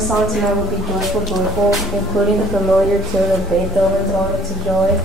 first song tonight will be Joyful Joyful, including the familiar tune of Beethoven's Ode to Joy.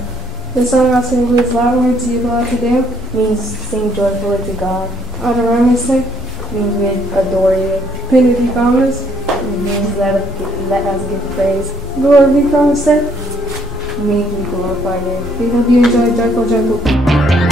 The song includes Latin words Jubilate Deo. Means sing joyfully to God. Adoramus te. Means we adore you. Pene di promise. Means let us, let us give praise. Promised. Means we glorify you. We hope you enjoy Joyful Joyful.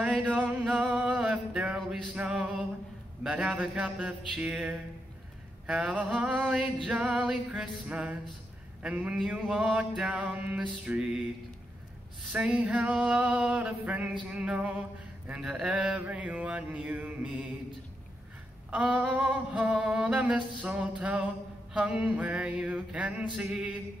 Oh, oh, the mistletoe hung where you can see.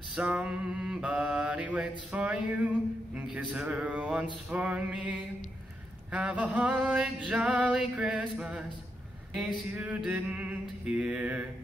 Somebody waits for you, kiss her once for me. Have a holly jolly Christmas, in case you didn't hear.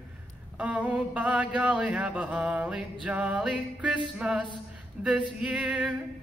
Oh, by golly, have a holly jolly Christmas this year.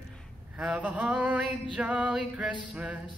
Have a holly jolly Christmas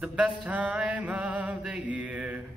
the best time of the year.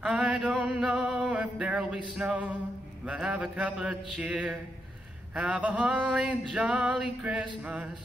I don't know if there'll be snow, but have a cup of cheer. Have a holly jolly Christmas,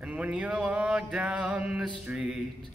and when you walk down the street,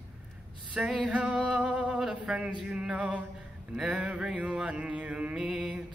say hello to friends you know and everyone you meet.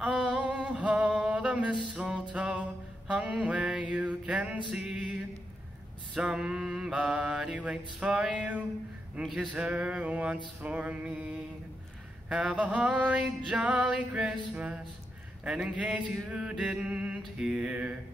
Oh, ho, the mistletoe hung where you can see. Somebody waits for you, and kiss her once for me. Have a holly jolly Christmas, and in case you didn't hear,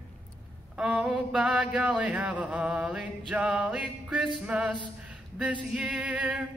oh by golly, have a holly jolly Christmas this year.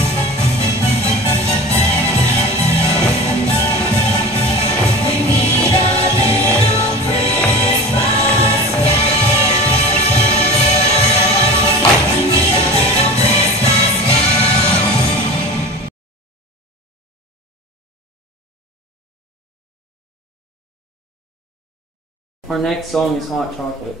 next song is Hot Chocolate.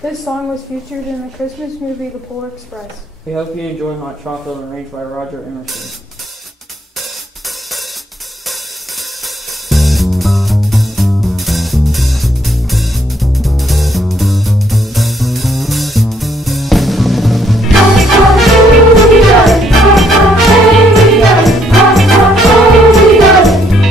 This song was featured in the Christmas movie The Polar Express. We hope you enjoy Hot Chocolate, arranged by Roger Emerson.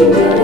Thank you.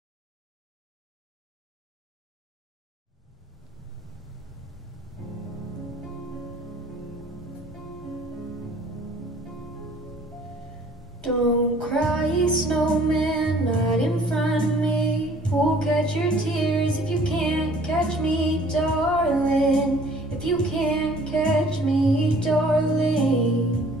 Don't cry, snowman, not in front of me. Who'll catch your tears if you can't catch me, darling? If you can't catch me, darling.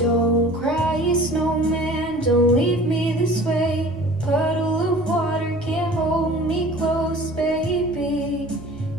Don't cry, snowman, don't leave me this way. A puddle of water can't hold me close, baby.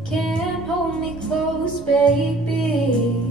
Can't hold me close, baby.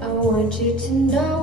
I want you to know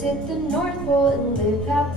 Hit the North Pole and live happily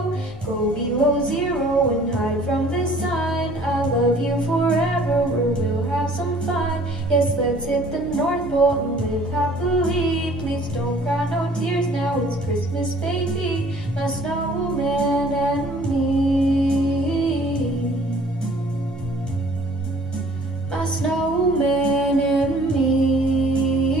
My snowman and me.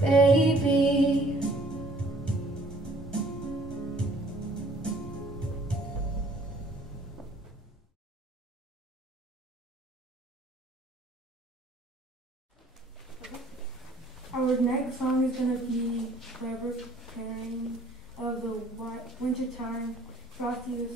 Baby. Our next song is going to be Clever Pairing of the wi- Wintertime Frosty the,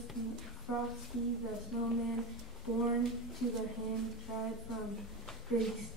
Frosty the Snowman, born to the hand tribe from Grease.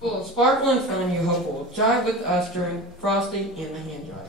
Full of sparkle and fun, you hope will jive with us during Frosty in the Hand Jive.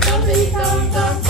Frosty the snowman,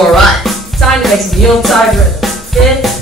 What? Time to make some rhythm. It's that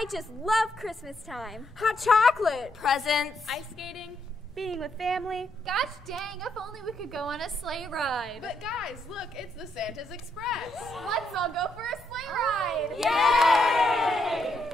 I just love Christmas time. Hot chocolate. Presents. Ice skating, being with family. Gosh dang, if only we could go on a sleigh ride. But guys, look, it's the Santa's Express. Let's all go for a sleigh ride. Yay!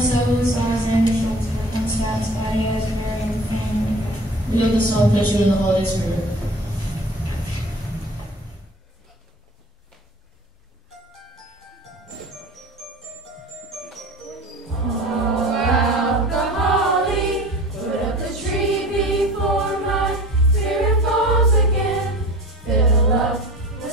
Alexander Schultz and the puts you in the holiday spirit.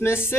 Christmas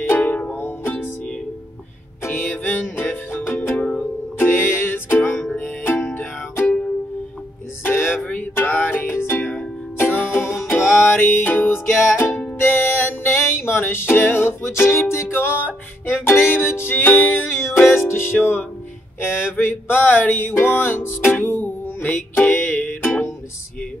Somebody who's got their name on a shelf with cheap decor and flavored cheer, you rest assured. Everybody wants to make it home this year,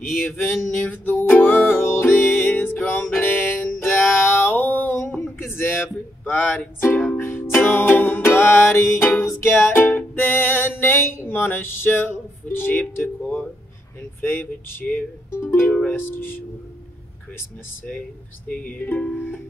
even if the world is crumbling down. Cause everybody's got somebody who's got their name on a shelf with cheap decor and favorite cheer, you rest assured, Christmas saves the year.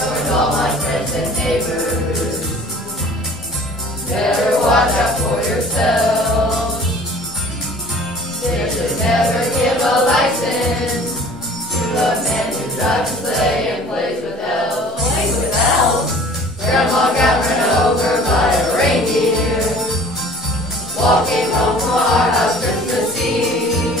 walking home from our house Christmas Eve.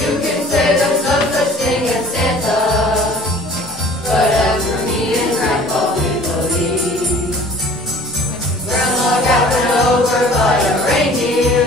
You can say there's no such thing as Santa, but as for me and Grandpa, we believe. Grandma got run over by a reindeer,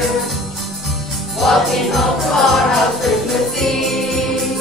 walking home from our house Christmas Eve.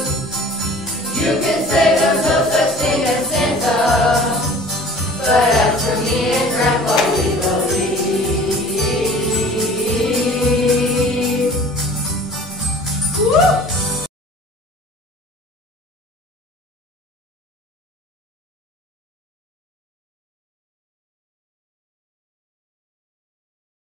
You can say there's no such thing as Santa, but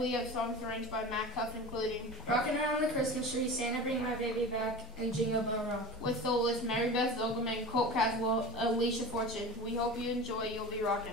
We have songs arranged by Mac Huff, including Rockin' Around the Christmas Tree, Santa Bring My Baby Back, and Jingle Bell Rock. With soloists Mary Beth Zogelman, Colt Caswell, Alicia Fortune. We hope you enjoy Yule Be Rockin'.